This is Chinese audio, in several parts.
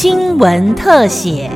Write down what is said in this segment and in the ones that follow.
新闻特写。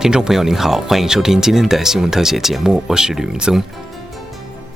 听众朋友您好，欢迎收听今天的新闻特写节目，我是吕明宗。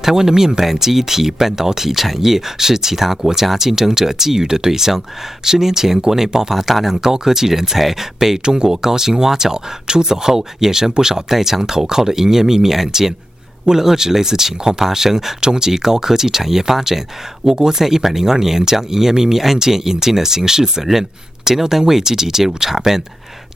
台湾的面板、机体、半导体产业是其他国家竞争者觊觎的对象。十年前，国内爆发大量高科技人才被中国高薪挖角，出走后衍生不少带枪投靠的营业秘密案件。为了遏止类似情况发生，终极高科技产业发展，我国在一百零二年将营业秘密案件引进了刑事责任，检调单位积极介入查办。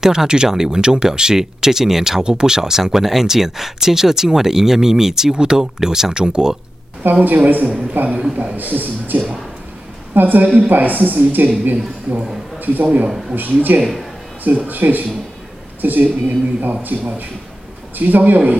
调查局长李文忠表示，这些年查获不少相关的案件，牵涉境外的营业秘密几乎都流向中国。到目前为止，我们办了一百四十一件。那这一百四十一件里面有，其中有五十一件是窃取这些营业秘密到境外去，其中又以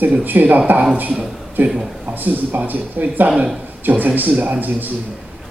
这个窃到大陆去的最多啊，四十八件，所以占了九成四的案件是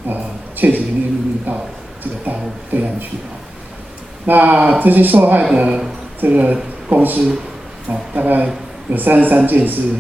呃窃取营业秘密到这个大陆对岸去啊。那这些受害的这个公司啊，大概有三十三件是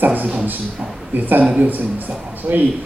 上市公司啊，也占了六成以上啊，所以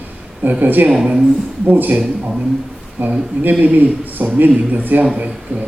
呃，可见我们目前我们呃营业秘密所面临的这样的一个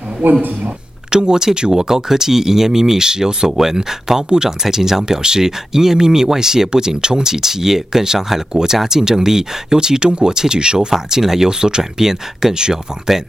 呃问题啊。中国窃取我高科技营业秘密时有所闻，防务部长蔡清香表示，营业秘密外泄不仅冲击企业，更伤害了国家竞争力，尤其中国窃取手法近来有所转变，更需要防范。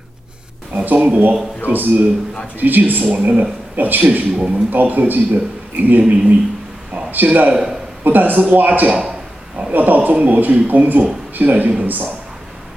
啊，中国就是极尽所能的要窃取我们高科技的营业秘密。啊，现在不但是挖角，啊，要到中国去工作，现在已经很少。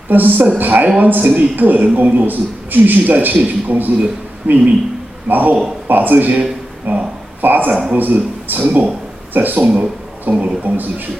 但是在台湾成立个人工作室，继续在窃取公司的秘密，然后把这些啊发展或是成果再送到中国的公司去，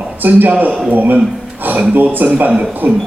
啊，增加了我们很多侦办的困难，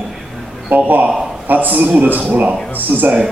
包括。他支付的酬劳是在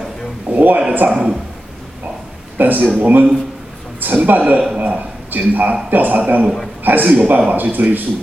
国外的账户，啊，但是我们承办的啊检查调查单位还是有办法去追溯。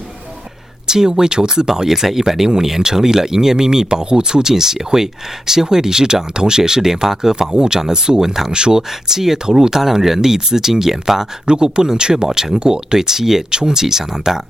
企业为求自保，也在一百零五年成立了营业秘密保护促进协会。协会理事长，同时也是联发科法务长的苏文堂说：“企业投入大量人力资金研发，如果不能确保成果，对企业冲击相当大。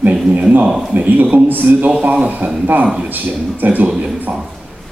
每年呢，每一个公司都花了很大笔的钱在做研发。”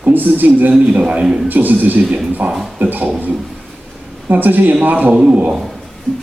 公司竞争力的来源就是这些研发的投入。那这些研发投入哦，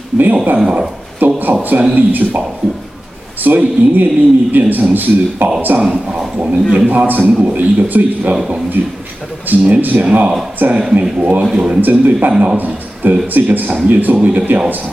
没有办法都靠专利去保护，所以营业秘密变成是保障啊我们研发成果的一个最主要的工具。几年前啊，在美国有人针对半导体的这个产业做过一个调查，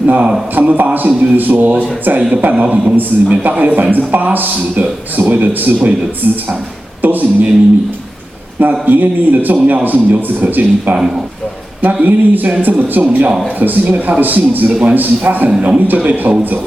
那他们发现就是说，在一个半导体公司里面，大概有百分之八十的所谓的智慧的资产都是营业秘密。那营业秘密的重要性由此可见一斑哦。那营业秘密虽然这么重要，可是因为它的性质的关系，它很容易就被偷走。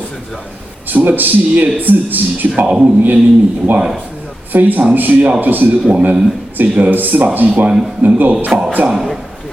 除了企业自己去保护营业秘密以外，非常需要就是我们这个司法机关能够保障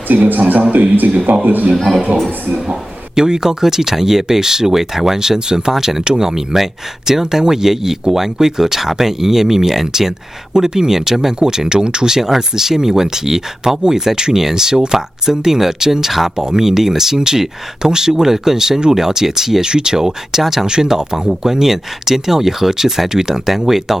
这个厂商对于这个高科技研发的投资哈。由于高科技产业被视为台湾生存发展的重要命脉，检调单位也以国安规格查办营业秘密案件。为了避免侦办过程中出现二次泄密问题，法务部也在去年修法，增订了侦查保密令的新制。同时，为了更深入了解企业需求，加强宣导防护观念，检调也和制裁局等单位到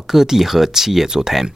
各地和企业座谈。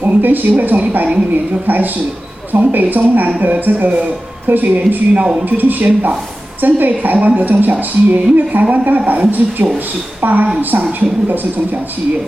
我们跟协会从一百零五年就开始，从北中南的这个科学园区呢，我们就去宣导。针对台湾的中小企业，因为台湾大概百分之九十八以上全部都是中小企业，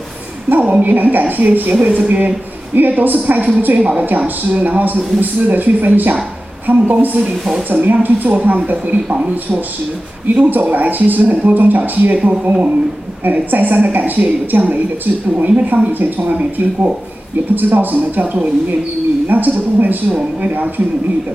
那我们也很感谢协会这边，因为都是派出最好的讲师，然后是无私的去分享他们公司里头怎么样去做他们的合理保密措施。一路走来，其实很多中小企业都跟我们，呃，再三的感谢有这样的一个制度，因为他们以前从来没听过，也不知道什么叫做营业秘密。那这个部分是我们为了要去努力的。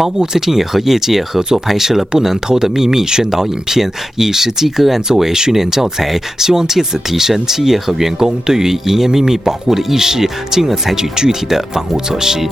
法务部最近也和业界合作拍摄了《不能偷的秘密》宣导影片，以实际个案作为训练教材，希望借此提升企业和员工对于营业秘密保护的意识，进而采取具体的防护措施。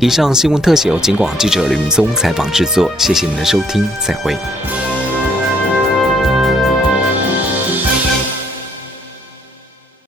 以上新闻特写由警广记者吕明宗采访制作，谢谢您的收听，再会。